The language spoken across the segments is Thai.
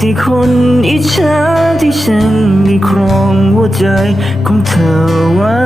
แต่คนอิจฉาที่ฉันได้ครองหัวใจของเธอไว้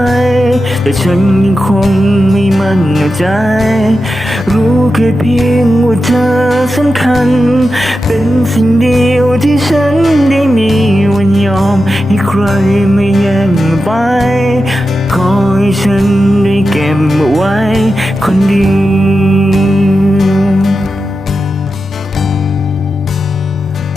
แต่ฉันยังคงไม่มั่นใจ รู้แค่เพียงว่าเธอสำคัญ เป็นสิ่งเดียวที่ฉันได้มีวันยอม ให้ใครไม่แย่งไปขอให้ฉันได้เก็บไว้คนเดียว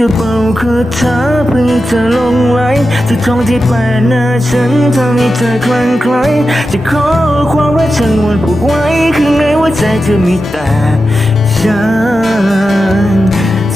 จะเป่าคาถาเพื่อเธอลงไหลจะท่องที่แปลหน้าฉันทำให้เธอคลั่งไคล้จะขอความรักฉันวนผูกไว้ข้างในหัวใจเธอมีแต่ฉัน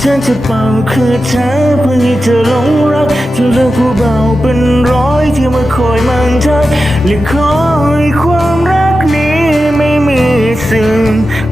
ฉันจะเป่าคาถาเพื่อให้เธอหลงรักที่เลือกผู้เบาเป็นร้อยที่มาคอยมันทักและขอให้ความรักนี้ไม่มีสิ่ง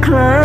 คลาย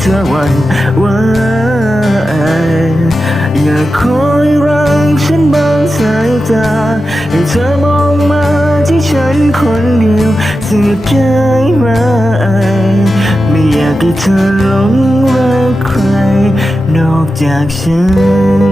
เธอหวันไหวอย่าคอยรังฉันบางสายตาให้เธอมองมาที่ฉันคนเดียวสุดใจไหมไม่อยากให้เธอหลงรักใครนอกจากฉัน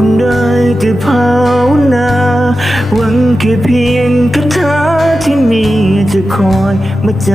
ฉันได้แต่ภาวนาหวังแค่เพียงคาถาที่มีจะคอยมาใจ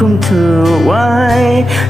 ของเธอไว้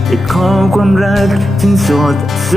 จะขอความรักจึงสดใส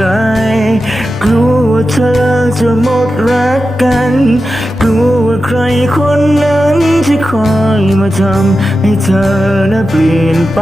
กลัวว่าเธอจะหมดรักกัน กลัวว่าใครคนนั้นจะคอยมาทำให้เธอน่ะเปลี่ยนไป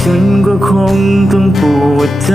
ฉันก็คงต้องปวดใจ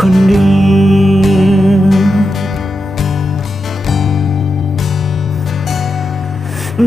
คนเดียว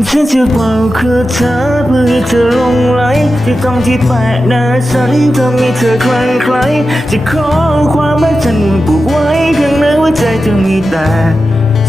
ฉันจะเป่าคาถาเพื่อให้เธอลงไหลที่ต้องที่แปะหน้าฉันทำให้เธอคลั่งไคล้จะขอความรักฉันปลูกไว้ข้างในหัวใจจะมีแต่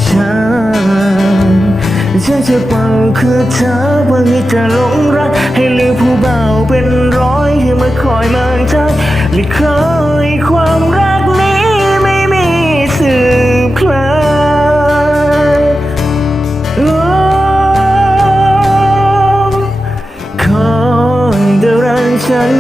ฉันฉันจะเป่าคาถาเพื่อให้เธอลงรัก ให้ลืมผู้เบาเป็นร้อยที่มาคอยมันทักและขอให้ความ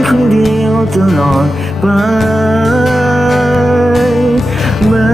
คนเดียวตลอดไป ไม่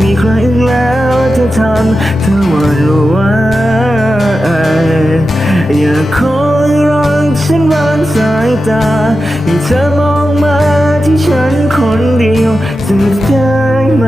มีใครอีกแล้วจะทำเธอหวั่นไหวอย่าคอยรักฉันวางสายตาให้เธอมองมาที่ฉันคนเดียวสุดใจไหม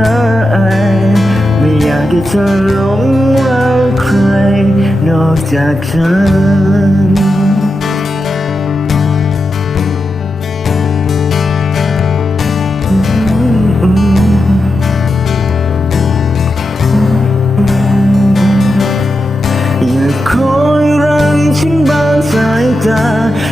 ไม่อยากให้เธอหลงรักใครนอกจากฉัน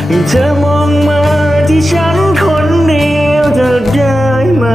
ให้เธอมองมาที่ฉันคนเดียวเธอได้ไหม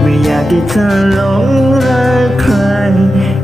ไม่อยากให้เธอหลงรักใคร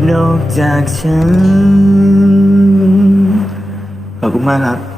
นอกจากฉันขอบคุณมากครับ